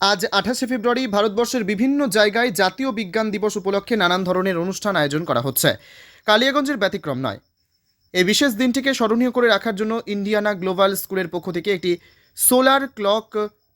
আজ আঠাশে ফেব্রুয়ারি ভারতবর্ষের বিভিন্ন জায়গায় জাতীয় বিজ্ঞান দিবস উপলক্ষে নানান ধরনের অনুষ্ঠান আয়োজন করা হচ্ছে। কালিয়াগঞ্জের ব্যতিক্রম নয়। এই বিশেষ দিনটিকে স্মরণীয় করে রাখার জন্য ইন্ডিয়ানা গ্লোবাল স্কুলের পক্ষ থেকে একটি সোলার ক্লক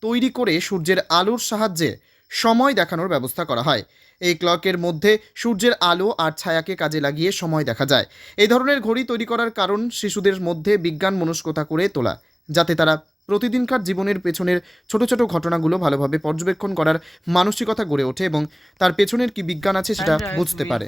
তৈরি করে সূর্যের আলোর সাহায্যে সময় দেখানোর ব্যবস্থা করা হয়। এই ক্লকের মধ্যে সূর্যের আলো আর ছায়াকে কাজে লাগিয়ে সময় দেখা যায়। এই ধরনের ঘড়ি তৈরি করার কারণ শিশুদের মধ্যে বিজ্ঞান মনস্কতা করে তোলা, যাতে তারা প্রতিদিনকার জীবনের পেছনের ছোট ছোট ঘটনাগুলো ভালোভাবে পর্যবেক্ষণ করার মানসিকতা গড়ে ওঠে এবং তার পেছনের কি বিজ্ঞান আছে সেটা বুঝতে পারে।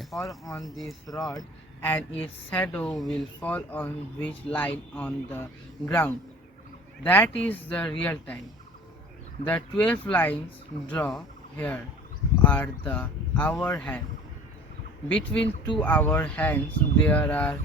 Between two our hands, there are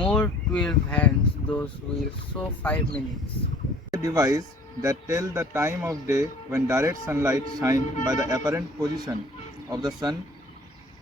more 12 hands, those will show 5 minutes. Device that tell the time of day when direct sunlight shine by the apparent position of the sun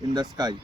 in the sky.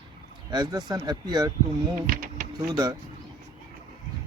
As the sun appear to move through the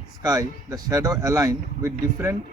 sky, the shadow align with different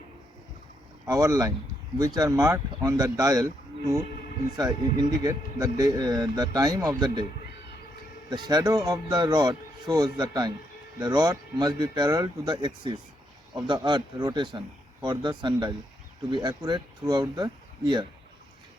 hour line, which are marked on the dial to indicate the, day, uh, the time of the day. The shadow of the rod shows the time. The rod must be parallel to the axis of the earth rotation for the sundial to be accurate throughout the year.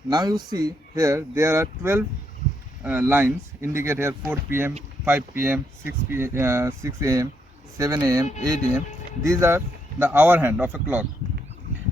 Now you see here there are 12 uh, lines indicate here 4 pm, 5 pm, 6 p, uh, 6 am, 7 am, 8 am. These are the hour hand of a clock.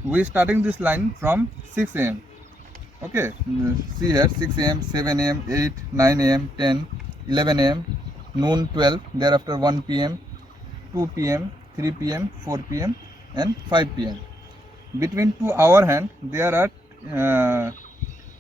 We starting this line from 6 am. Okay, mm, see here 6 am, 7 am, 8, 9 am, 10, 11 am, noon 12, thereafter 1 pm, 2 pm, 3 pm, 4 pm, and 5 pm. Between two hour hand, there are uh,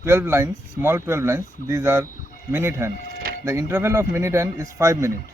12 lines, small 12 lines. These are minute hand. The interval of minute hand is 5 minute.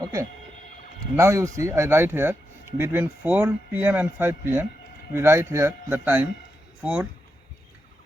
Okay. Now you see, I write here between 4 pm and 5 pm. We write here the time 4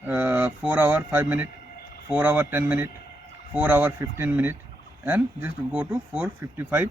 uh, 4 hour 5 minute, 4 hour 10 minute, 4 hour 15 minute, and just go to 4:55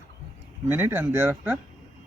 minute and thereafter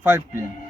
5 pm.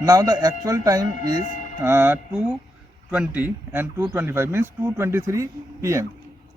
Now the actual time is uh, 2:20 and 2:25 means 2:23 pm.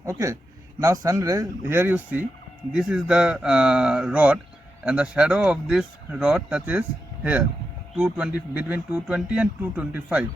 Okay. Now sun ray here you see this is the uh, rod and the shadow of this rod touches here 220 between 220 and 225.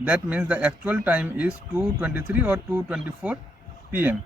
That means the actual time is 2:23 or 2:24 pm.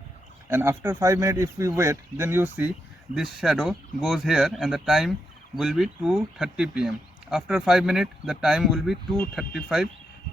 And after 5 minutes if we wait then you see this shadow goes here and the time will be 2:30 pm. After 5 minutes the time will be 2:35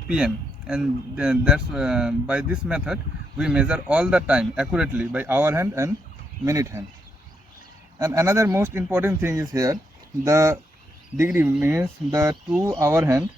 pm and that's uh, by this method we measure all the time accurately by hour hand and minute hand. And another most important thing is here the degree means the 2 hour hand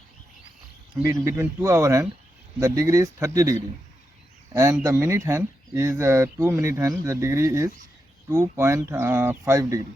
between 2 hour hand the degree is 30 degree. And the minute hand is uh, 2 minute hand the degree is 2.5 degree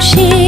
心。